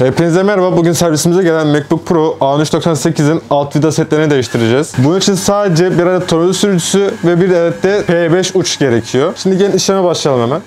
Hepinize merhaba. Bugün servisimize gelen MacBook Pro A1398'in alt vida setlerini değiştireceğiz. Bunun için sadece bir adet tornavida sürücüsü ve bir adet de P5 uç gerekiyor. Şimdi gelin işleme başlayalım hemen.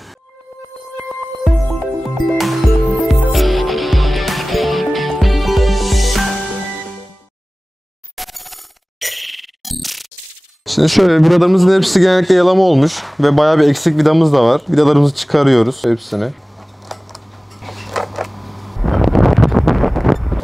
Şimdi şöyle vidalarımızın hepsi genellikle yalama olmuş ve bayağı bir eksik vidamız da var. Vidalarımızı çıkarıyoruz hepsini.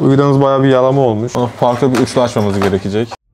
Bu vidamız bayağı bir yalama olmuş. Ama farklı bir uçla açmamız gerekecek.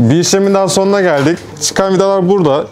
Bir işlemin daha sonuna geldik. Çıkan vidalar burada.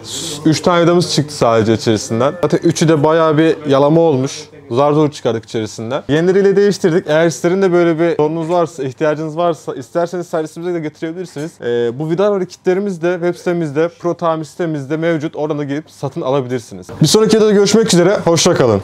3 tane vidamız çıktı sadece içerisinden. Zaten üçü de bayağı bir yalama olmuş. Zar zor çıkardık içerisinden. Yenileriyle değiştirdik. Eğer sizlerin de böyle bir sorunuz varsa, ihtiyacınız varsa isterseniz servisimize de getirebilirsiniz. Ee, bu vida kitlerimiz de web sitemizde, Pro tamir sitemizde mevcut. Oradan da gelip satın alabilirsiniz. Bir sonraki videoda görüşmek üzere. Hoşçakalın.